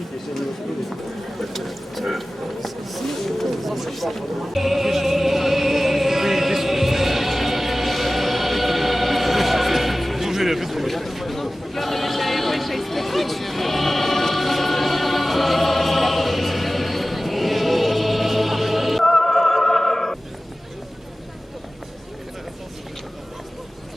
Історія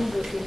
роботи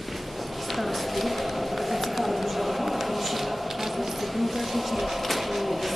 старостів. Така цікава дуже робота, тому що вказується демократичний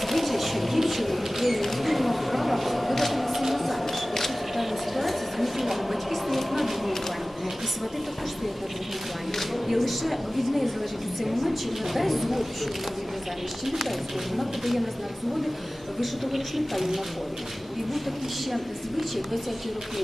звичай, що дівчину яке не мав права видати на сина заміж. Ось тут така ситуація змінила. Батьки стоять на другому плані, і свати також стоять на другому плані. І лише від неї залежить у цей момент, чи вона дасть згоду, що вона вийде заміж, чи не дасть згоду. Вона подає на знак згоди вишитого рушника на полі. І був такий ще звичай 20-ті роки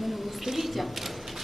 минулого століття,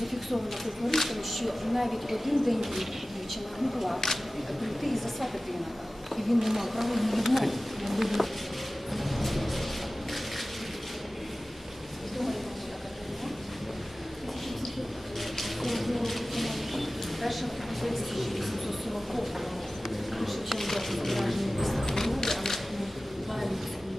зафіксовано фольклористами, що навіть один день дівчина могла прийти і засватити юнака. І він не мав права її відмовити.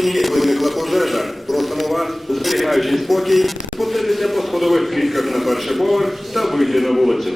Приміщенні виникла пожежа. Просимо вас, зберігаючи спокій, спуститися по сходових клітках на перший поверх та вийти на вулицю.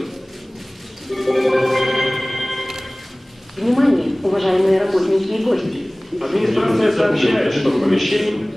Внимание, уважаемые работники и гости! Администрация сообщает, что в помещении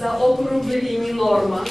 За округлені норма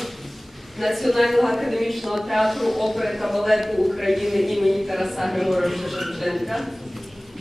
Національного академічного театру опери та балету України імені Тараса Григоровича Шевченка,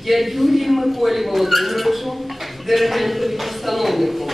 дядюлі Миколі Володимировичу, диригентові постановнику.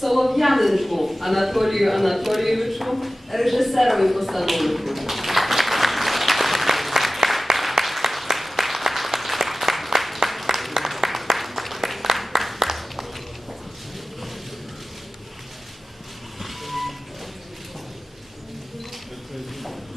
Солов'яненку Анатолію Анатолійовичу, режисерові постановнику.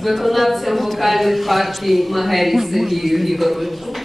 Виконавцям вокальних партій Магері Сергію Гігоровичу.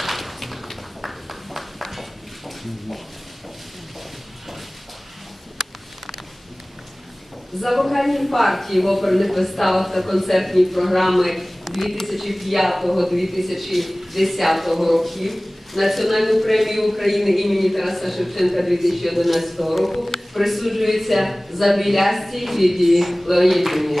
За вокальні партії в оперних виставах та концертні програми 2005-2010 років Національну премію України імені Тараса Шевченка 2011 року присуджується Забілястій Лідії Леонідівні.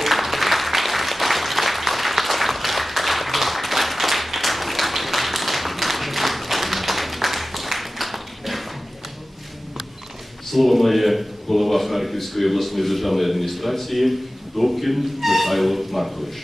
Слово має голова Харківської обласної державної адміністрації Довкін Михайло Маркович.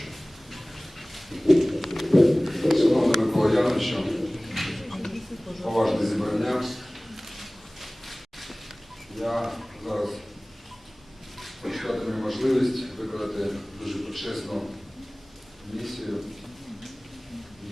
поважне зібрання. Я зараз почати мені можливість виконати дуже почесну місію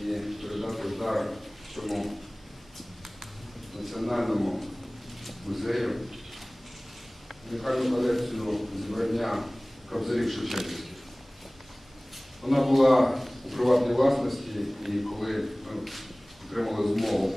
і передати дар цьому національному музею унікальну колекцію зібрання кобзарів Шевченківських. Вона була у приватній власності і коли ми отримали змову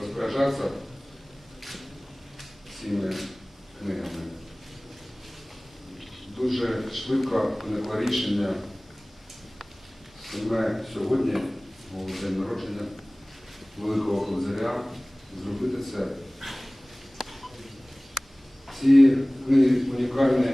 розпоряджатися цими книгами, дуже швидко виникло рішення саме сьогодні, у день народження Великого Кобзаря, зробити це. Ці книги унікальні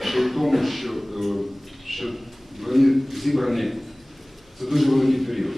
ще в тому, що, е, що вони зібрані, це дуже великий період.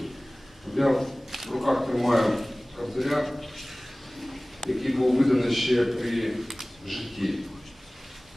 Руках тримаю Кобзаря, який був виданий ще при житті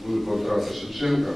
великого Тараса Шевченка.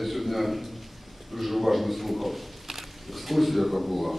Я сьогодні дуже уважно слухав екскурсію, яка була.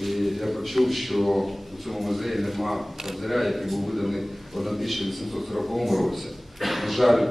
І я почув, що у цьому музеї нема Кобзаря, який був виданий в 1840 році. На жаль,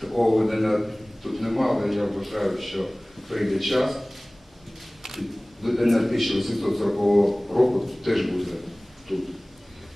такого видання тут нема, але я вважаю, що прийде час. Видання 1840 року теж буде тут.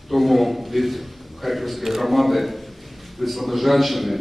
Тому від Харківської громади, від Слобожанщини,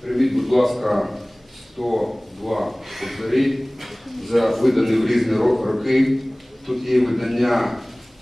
привіть, будь ласка, 102 кобзарі за видані в різні роки. Тут є видання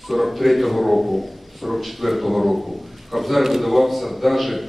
43-го року, 44-го року. Кобзар видавався навіть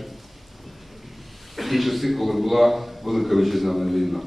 в ті часи, коли була Велика Вітчизняна війна.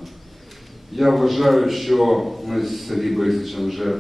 Я вважаю, що ми з Сергієм Борисовичем вже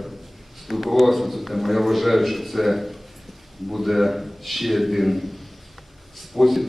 спілкувалися на цю тему. Я вважаю, що це буде ще один спосіб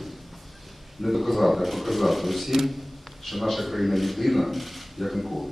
не доказати, а показати усім, що наша країна єдина, як ніколи.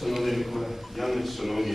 Шановний Микола Янович, шановні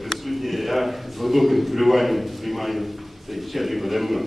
присутні, я з глибоким хвилюванням приймаю цей щедрий подарунок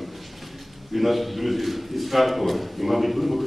від наших друзів із Харкова і, мабуть, глибоко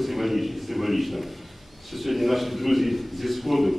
символічно, що сьогодні наші друзі зі Сходу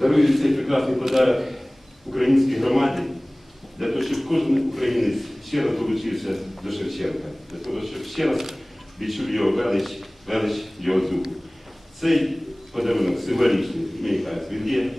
дарують цей прекрасний подарок українській громаді для того, щоб кожен українець ще раз долучився до Шевченка, для того, щоб ще раз відчув його велич, велич його духу. Цей подарунок символічний, мені кажуть, він є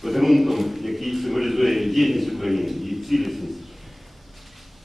подарунком, який символізує єдність України, її цілісність,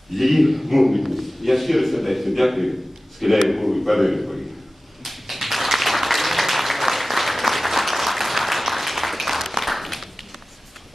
її могутність. Я щиро сердечно дякую, схиляю голову і падаю на коліна.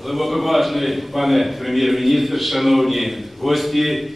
Глибоковажний пане прем'єр-міністр, шановні гості,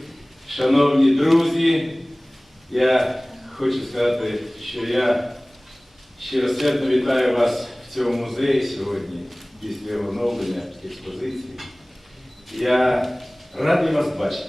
шановні друзі, я хочу сказати, що я щиросердно вітаю вас в цьому музеї сьогодні, після оновлення експозиції. Я радий вас бачити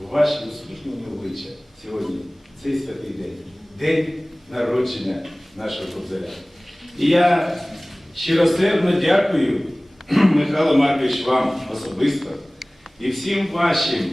у ваші усміхнені обличчя сьогодні, цей святий день, день народження нашого кобзаря. І я щиросердно дякую, Михайло Маркович, вам особисто і всім вашим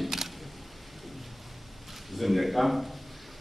землякам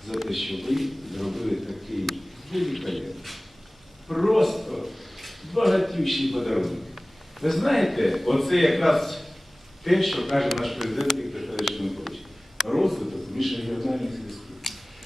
за те, що ви зробили такий великолепний, просто багатющий подарунок. Ви знаєте, оце якраз те, що каже наш президент Віктор Федорович Янукович.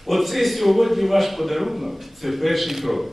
Оце сьогодні ваш подарунок це перший крок.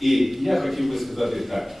І я хотів би сказати так: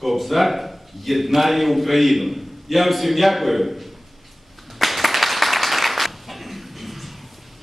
Кобзар єднає Україну. Я вам всім дякую.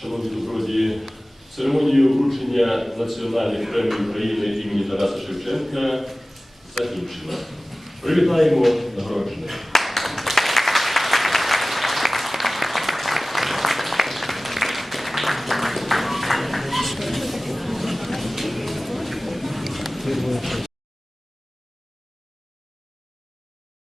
Шановні добродії, церемонію вручення національних премій України імені Тараса Шевченка закінчено. Привітаємо нагороджених.